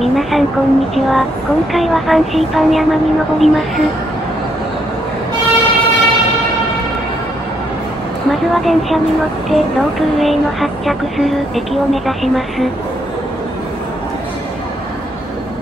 皆さんこんにちは。今回はファンシーパン山に登ります。まずは電車に乗ってロープウェイの発着する駅を目指します。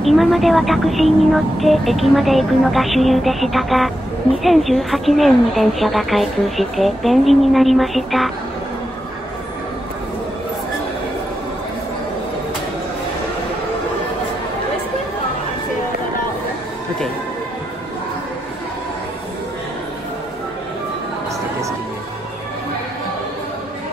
今まではタクシーに乗って駅まで行くのが主流でしたが、2018年に電車が開通して便利になりました。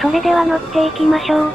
それでは乗っていきましょう。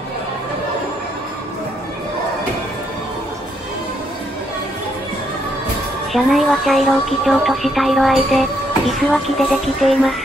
車内は茶色を基調とした色合いで、椅子は木でできています。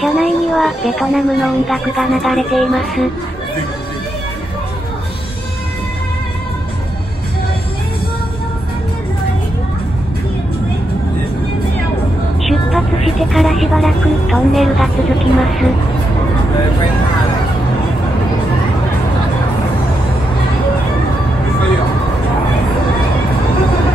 車内にはベトナムの音楽が流れています。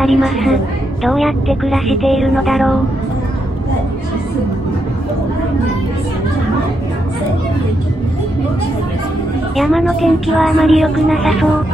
があります。どうやって暮らしているのだろう。山の天気はあまり良くなさそう。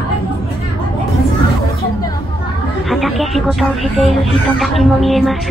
畑仕事をしている人たちも見えます。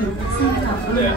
đường xe Ngọc Hương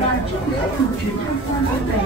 và chúc khách một chuyến tham quan vui vẻ.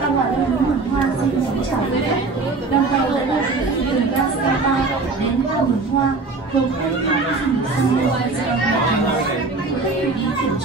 Các bạn hoa xin kính chào quý. Đồng thời với là sự từ ga Sapa đến ga mừng hoa, cùng khách 到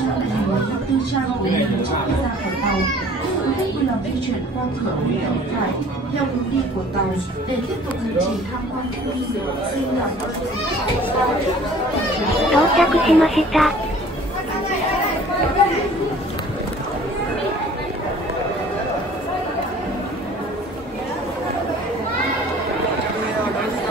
着しました。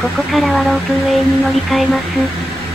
ここからはロープウェイに乗り換えます。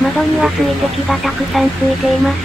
窓には水滴がたくさんついています。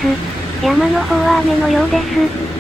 山の方は雨のようです。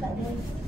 Tại đây,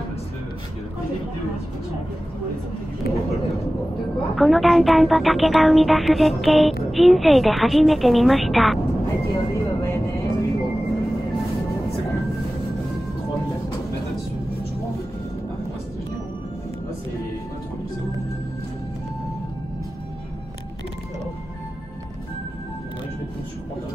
この段々畑が生み出す絶景、人生で初めて見ました。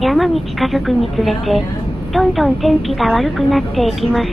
山に近づくにつれて、どんどん天気が悪くなっていきます。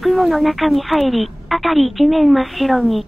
雲の中に入り、辺り一面真っ白に。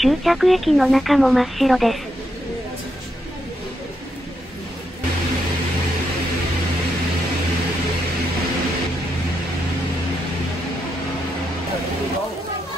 終着駅の中も真っ白です。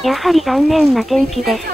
やはり残念な天気です。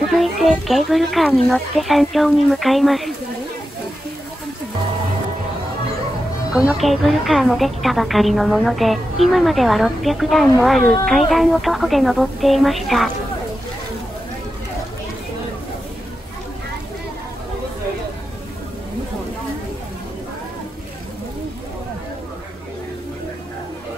続いて、ケーブルカーに乗って山頂に向かいます。このケーブルカーもできたばかりのもので、今までは600段もある階段を徒歩で登っていました。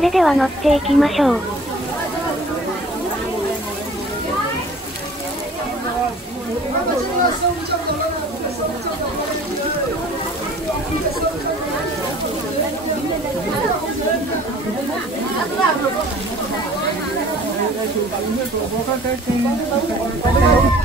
それでは乗っていきましょう。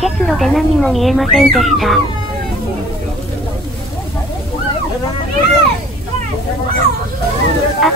結露で何も見えませんでした。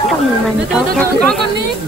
っという間に到着です。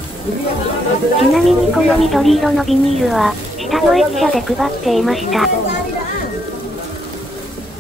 ちなみにこの緑色のビニールは、下の駅舎で配っていました。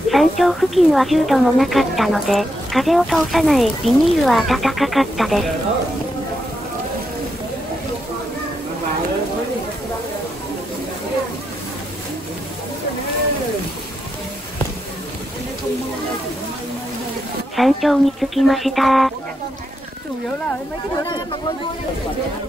山頂付近は10度もなかったので、風を通さないビニールは暖かかったです。山頂に着きました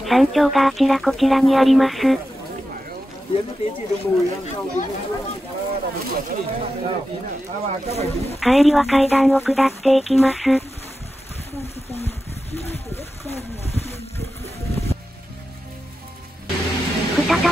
山頂があちらこちらにあります。帰りは階段を下っていきます。再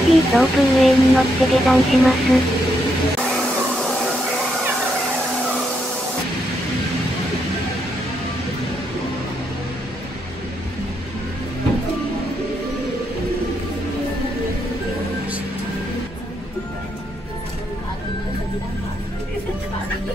びロープウェイに乗って下山します。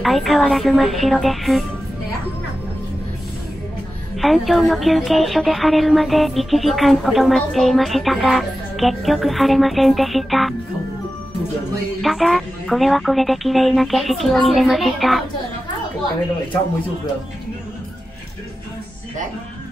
相変わらず真っ白です。山頂の休憩所で晴れるまで1時間ほど待っていましたが、結局晴れませんでした。ただ、これはこれで綺麗な景色を見れました。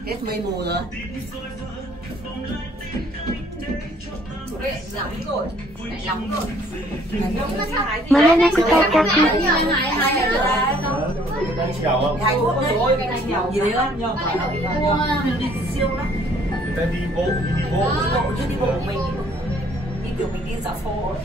hết mây mù rồi. Mana aku tahu kaku. Ta đi bộ, đi bộ, chứ đi bộ mình đi kiểu mình đi dạo phố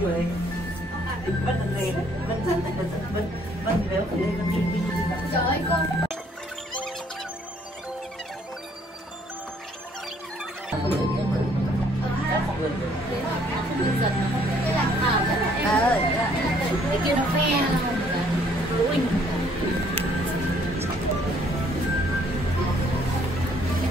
kiểu đấy. Vân là nghề, Vân rất là Vân Vân Vân nếu ở đây Vân đi đi đi. Trời ơi con.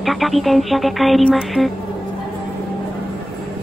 再び電車で帰ります。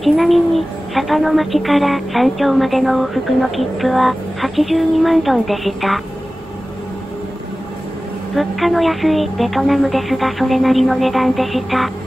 ちなみに、サパの町から山頂までの往復の切符は82万ドンでした。物価の安いベトナムですがそれなりの値段でした。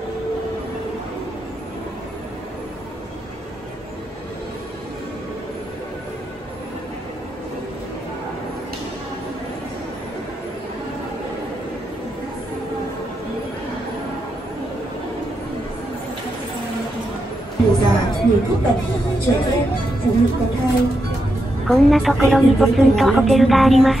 こんなところにポツンとホテルがあります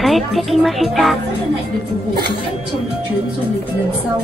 帰ってきました。sau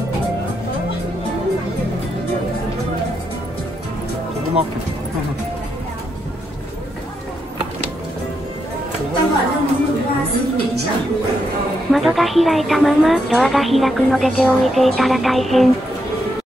窓が開いたまま、ドアが開くので手を置いていたら大変。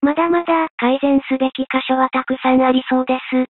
まだまだ、改善すべき箇所はたくさんありそうです。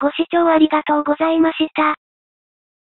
ご視聴ありがとうございました。